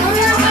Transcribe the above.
no, no.